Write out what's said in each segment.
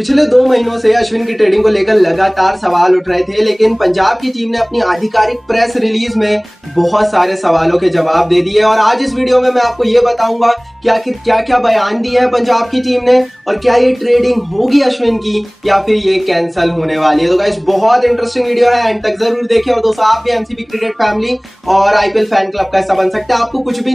पिछले दो महीनों से अश्विन की ट्रेडिंग को लेकर लगातार सवाल उठ रहे थे, लेकिन पंजाब की टीम ने अपनी आधिकारिक प्रेस रिलीज़ में बहुत सारे सवालों के जवाब दे दिए। और आज इस वीडियो में मैं आपको ये बताऊँगा कि आखिर क्या क्या बयान दिए हैं पंजाब की टीम ने और क्या ये ट्रेडिंग होगी अश्विन की या फिर ये कैंसिल होने वाली है। तो गाइस बहुत इंटरेस्टिंग वीडियो है एंड तक ज़रूर देखें और दोस्तों, आप भी एमसीबी क्रिकेट फैमिली और आईपीएल फ़ैन क्लब का हिस्सा बन सकते हैं। आपको कुछ भी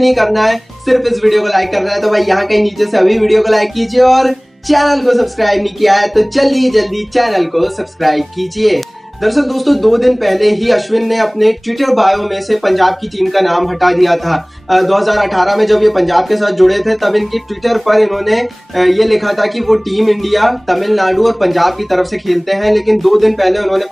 नहीं करना है, सिर्फ़ इस वीडियो को लाइक करना है। तो भाई, यहाँ कहीं नीचे से अभी वीडियो को लाइक कीजिए और चैनल को सब्सक्राइब नहीं किया है तो जल्दी जल्दी चैनल को सब्सक्राइब कीजिए। दरअसल दोस्तों, दो दिन पहले ही अश्विन ने अपने ट्विटर बायो में से पंजाब की टीम का नाम हटा दिया था। 2018 में जब ये पंजाब के साथ जुड़े थे, तब इनकी ट्विटर पर इन्होंने ये लिखा था कि वो टीम इंडिया तमिलनाडु और पंजाब की तरफ़ से खेलते हैं, लेकिन दो दिन पहले उन्होंने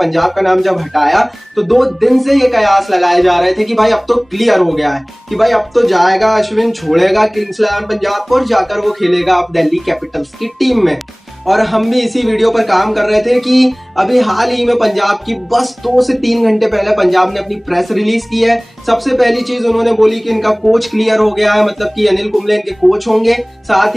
पंजाब का नाम जब हटाया तो दो दिन से ये कयास लगाए जा रहे थे कि भाई अब तो क्लियर हो गया है, कि भाई अब तो जाएगा अश्विन, छोड़ेगा किंग्स इलेवन पंजाब को और जाकर वो खेलेगा अब दिल्ली कैपिटल्स की टीम में। और हम भी इसी वीडियो पर काम कर रहे थे कि अभी हाल ही में पंजाब की बस दो से तीन घंटे पहले पंजाब ने अपनी प्रेस रिलीज़ की है। सबसे पहली चीज़ उन्होंने बोली कि इनका कोच क्लियर हो गया है मतलब कि अनिल कुंबले इनके कोच होंगे, साथ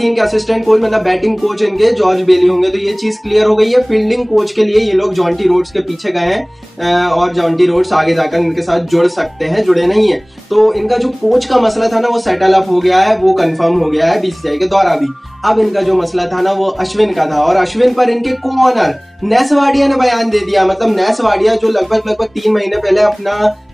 ही इनके असिस्टेंट कोच मतलब बैटिंग कोच इनके जॉर्ज बेली होंगे। तो ये चीज़ क्लियर हो गई है। फील्डिंग कोच के लिए ये लोग जॉन्टी रोड्स के पीछे गए हैं और जॉन्टी रोड्स आगे जाकर इनके साथ जुड़ सकते हैं, जुड़े नहीं है। तो इनका जो कोच का मसला था ना, वो सेटल अप हो गया है, वो कंफर्म हो गया है बीसीसीआई के द्वारा भी। अब इनका जो मसला था ना, वो अश्विन का था और अश्विन पर इनके को ऑनर नेसवाडिया ने बयान दे दिया। मतलब नेसवाडिया जो लगभग लगभग तीन महीने पहले अपना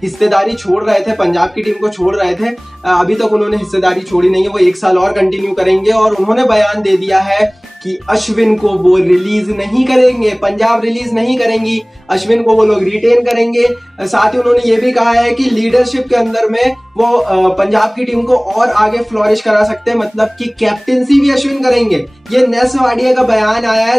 हिस्सेदारी छोड़ रहे थे, पंजाब की टीम को छोड़ रहे थे अभी तक उन्होंने हिस्सेदारी छोड़ी नहीं है, वो एक साल और कंटिन्यू करेंगे और उन्होंने बयान दे दिया है कि अश्विन को वो रिलीज़ नहीं करेंगे, पंजाब रिलीज़ नहीं करेंगी, अश्विन को वो लोग रिटेन करेंगे। साथ ही उन्होंने ये भी कहा है कि लीडरशिप के अंदर में वो पंजाब की टीम को और आगे फ्लोरिश करा सकते हैं मतलब कि कैप्टेंसी भी अश्विन करेंगे। ये नेसवाडिया का बयान आया है,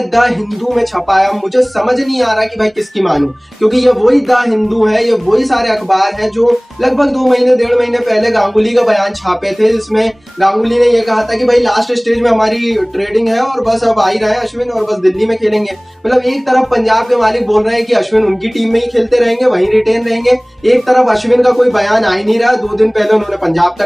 द हिंदू में छपा है। मुझे समझ नहीं आ रहा कि भाई किसकी मानू, क्योंकि ये वही द हिंदू है, ये वही सारे अखबार है जो लगभग दो महीने, डेढ़ महीने पहले गांगुली का बयान छापे थे, जिसमें गांगुली ने यह कहा था कि भाई लास्ट स्टेज में हमारी ट्रेडिंग है और बस अब आ ही रहा है अश्विन और बस दिल्ली में खेलेंगे। मतलब एक तरफ़ पंजाब के मालिक बोल रहे हैं कि अश्विन उनकी टीम में ही खेलते रहेंगे, वहीं रिटेन रहेंगे। एक तरफ़ अश्विन का कोई बयान आ ही नहीं रहा। दो दिन पहले उन्होंने पंजाब का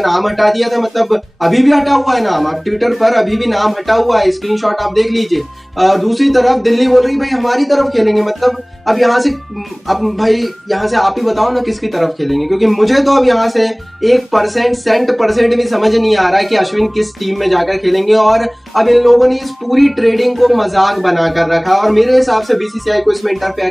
नाम हटा दिया था मतलब अभी भी हटा हुआ है नाम। आप ट्विटर पर अभी भी नाम हटा हुआ है। स्क्रीनशॉट आप देख लीजिए। दूसरी तरफ़ दिल्ली बोल रही भाई, हमारी तरफ़ खेलेंगे। मतलब अब यहाँ से, अब भाई, यहाँ से आप ही बताओ ना किसकी तरफ़ खेलेंगे। क्योंकि मुझे तो अब यहाँ से एक परसेंट सेंट परसेंट भी समझ नहीं आ रहा है कि अश्विन किस टीम में जाकर खेलेंगे। और अब इन लोगों ने इस पूरी ट्रेडिंग को मज़ाक बनाकर रखा और मेरे हिसाब से बीसीसीआई को इसमें इंटरफेयर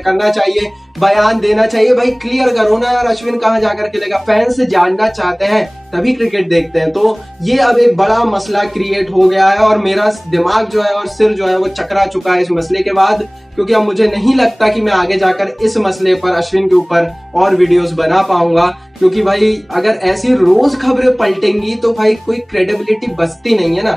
करना चाहिए, बयान देना चाहिए। भाई क्लियर करो ना यार, अश्विन कहाँ जाकर खेलेगा? फैंस जानना चाहते हैं, तभी क्रिकेट देखते हैं। तो ये अब एक बड़ा मसला क्रिएट हो गया है और मेरा दिमाग जो है और सिर जो है वो चकरा चुका है इस मसले के बाद, क्योंकि अब मुझे नहीं लगता कि मैं आगे जाकर इस मसले पर, अश्विन के ऊपर और वीडियोस बना पाऊँगा। क्योंकि भाई, अगर ऐसी रोज खबरें पलटेंगी तो भाई कोई क्रेडिबिलिटी बचती नहीं है ना।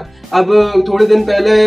अब थोड़े दिन पहले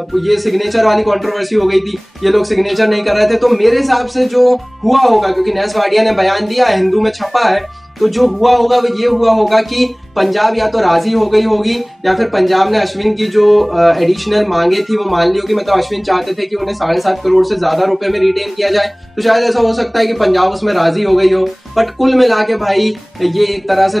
ये सिग्नेचर वाली कंट्रोवर्सी हो गई थी, ये लोग सिग्नेचर नहीं कर रहे थे तो मेरे हिसाब से जो हुआ होगा, क्योंकि नेस वाडिया ने बयान दिया, हिंदू में छपा है तो जो हुआ होगा, वो ये हुआ होगा कि पंजाब या तो राज़ी हो गई होगी, या फिर पंजाब ने अश्विन की जो एडिशनल मांगे थी, वो मान ली होगी। मतलब अश्विन चाहते थे कि उन्हें साढ़े सात करोड़ से ज़्यादा रुपए में रिटेन किया जाए। तो शायद ऐसा हो सकता है कि पंजाब उसमें राज़ी हो गई हो। बट कुल मिला के भाई, ये एक तरह से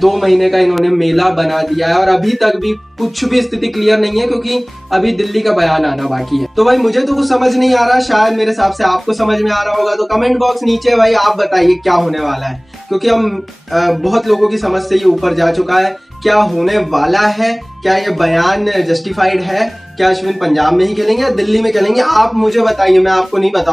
दो महीने का इन्होंने मेला बना दिया है। और अभी तक भी कुछ भी स्थिति क्लियर नहीं है, क्योंकि अभी दिल्ली का बयान आना बाकी है। तो भाई, मुझे तो कुछ समझ नहीं आ रहा। शायद मेरे हिसाब से आपको समझ में आ रहा होगा। तो कमेंट बॉक्स नीचे भाई, आप बताइए क्या होने वाला है। क्योंकि हम बहुत लोगों की समझ से ही ऊपर जा चुका है। क्या होने वाला है? क्या ये बयान जस्टिफाइड है? क्या अश्विन पंजाब में ही खेलेंगे या दिल्ली में खेलेंगे? आप मुझे बताइए, मैं आपको नहीं बता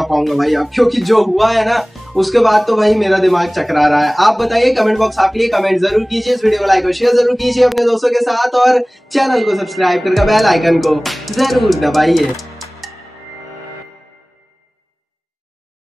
पाऊँगा भाई आप क्योंकि जो हुआ है ना, उसके बाद तो भाई मेरा दिमाग चकरा रहा है। आप बताइए कमेंट बॉक्स आपके लिए कमेंट ज़रूर कीजिए, इस वीडियो को लाइक और शेयर ज़रूर कीजिए अपने दोस्तों के साथ और चैनल को सब्सक्राइब करके बेल आइकन को ज़रूर दबाइए।